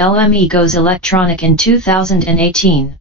LME goes electronic in 2018.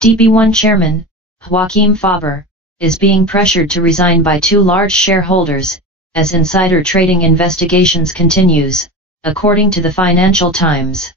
DB1 chairman, Joachim Faber, is being pressured to resign by two large shareholders, as insider trading investigations continues, according to the Financial Times.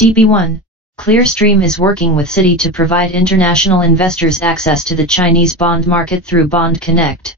DB1, Clearstream is working with Citi to provide international investors access to the Chinese bond market through Bond Connect.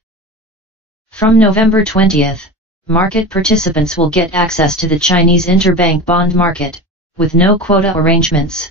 From November 20th, market participants will get access to the Chinese interbank bond market, with no quota arrangements.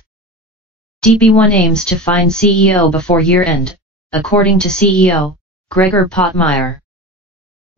DB1 aims to find CEO before year-end, according to CEO, Gregor Pottmeyer.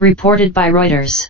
Reported by Reuters.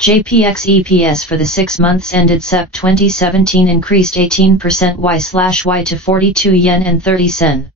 JPX EPS for the six months ended Sep 2017 increased 18% Y-Y to 42 yen and 30 sen.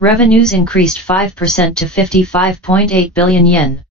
Revenues increased 5% to 55.8 billion yen.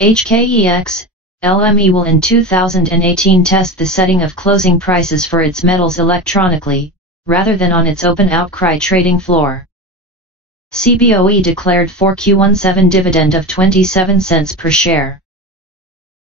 HKEX, LME will in 2018 test the setting of closing prices for its metals electronically, rather than on its open outcry trading floor. CBOE declared 4Q17 dividend of 27 cents per share.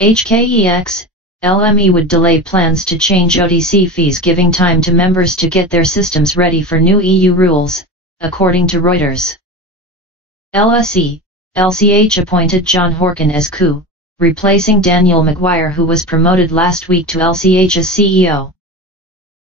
HKEX, LME would delay plans to change OTC fees giving time to members to get their systems ready for new EU rules, according to Reuters. LSE, LCH appointed John Horkin as COO, replacing Daniel Maguire who was promoted last week to LCH as CEO.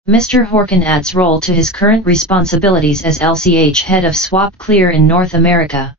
Mr. Horkin adds role to his current responsibilities as LCH head of Swap Clear in North America.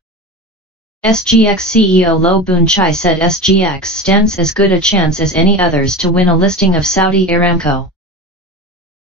SGX CEO Lo Boon Chye said SGX stands as good a chance as any others to win a listing of Saudi Aramco.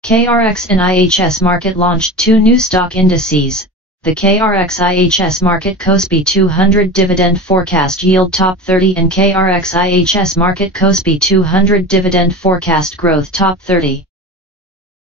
KRX and IHS Markit launched two new stock indices, the KRX IHS Markit KOSPI 200 Dividend Forecast Yield Top 30 and KRX IHS Markit KOSPI 200 Dividend Forecast Growth Top 30.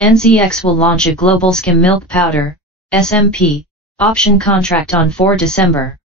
NZX will launch a global skim milk powder, SMP, option contract on 4 December.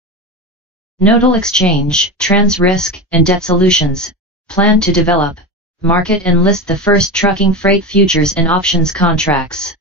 Nodal Exchange, TransRisk, and DAT Solutions, plan to develop, market and list the first trucking freight futures and options contracts.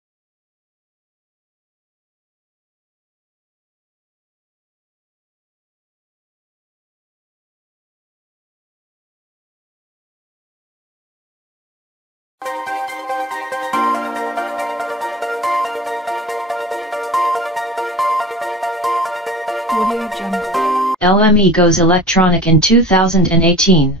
LME goes electronic in 2018.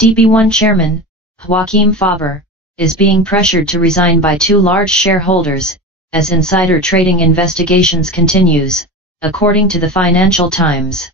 DB1 chairman, Joachim Faber, is being pressured to resign by two large shareholders, as insider trading investigations continues, according to the Financial Times.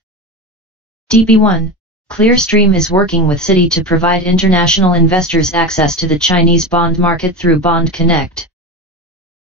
DB1, Clearstream is working with Citi to provide international investors access to the Chinese bond market through Bond Connect.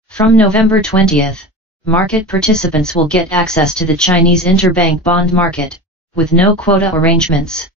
From November 20, market participants will get access to the Chinese interbank bond market, with no quota arrangements.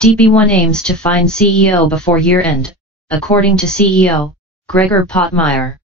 DB1 aims to find CEO before year-end, according to CEO, Gregor Pottmeyer.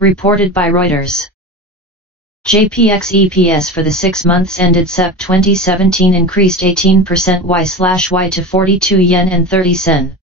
Reported by Reuters. JPX EPS for the six months ended Sep 2017 increased 18% Y-Y to 42 yen and 30 sen.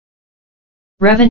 Revenue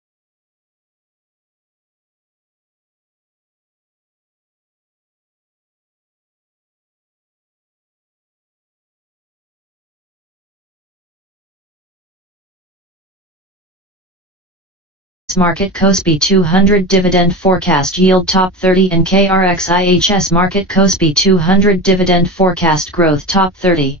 Markit KOSPI 200 dividend forecast yield top 30 and KRX IHS Markit KOSPI 200 dividend forecast growth top 30.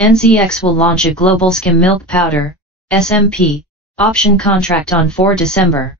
NZX will launch a global skim milk powder, SMP, option contract on 4 December.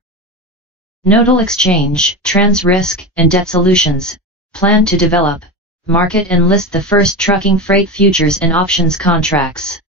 Nodal Exchange, Trans Risk and DAT Solutions, plan to develop, market and list the first trucking freight futures and options contracts.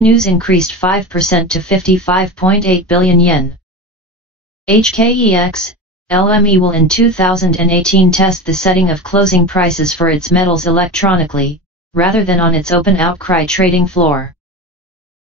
News increased 5% to 55.8 billion yen. HKEX, LME will in 2018 test the setting of closing prices for its metals electronically, rather than on its open outcry trading floor.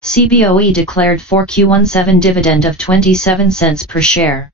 CBOE declared 4Q17 dividend of 27 cents per share.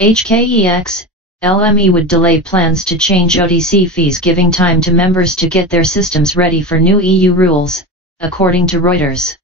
HKEX, LME would delay plans to change OTC fees giving time to members to get their systems ready for new EU rules, according to Reuters.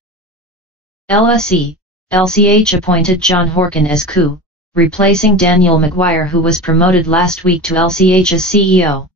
LSE, LCH appointed John Horkin as COO, replacing Daniel Maguire who was promoted last week to LCH as CEO.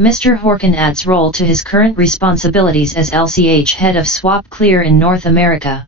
Mr. Horkin adds role to his current responsibilities as LCH head of Swap Clear in North America.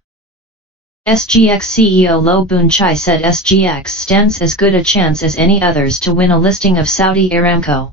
SGX CEO Lo Boon Chye said SGX stands as good a chance as any others to win a listing of Saudi Aramco.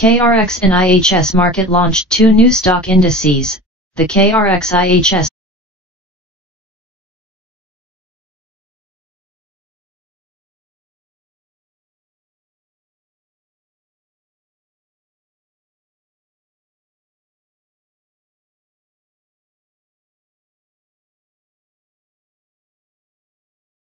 KRX and IHS Markit launched two new stock indices, the KRX IHS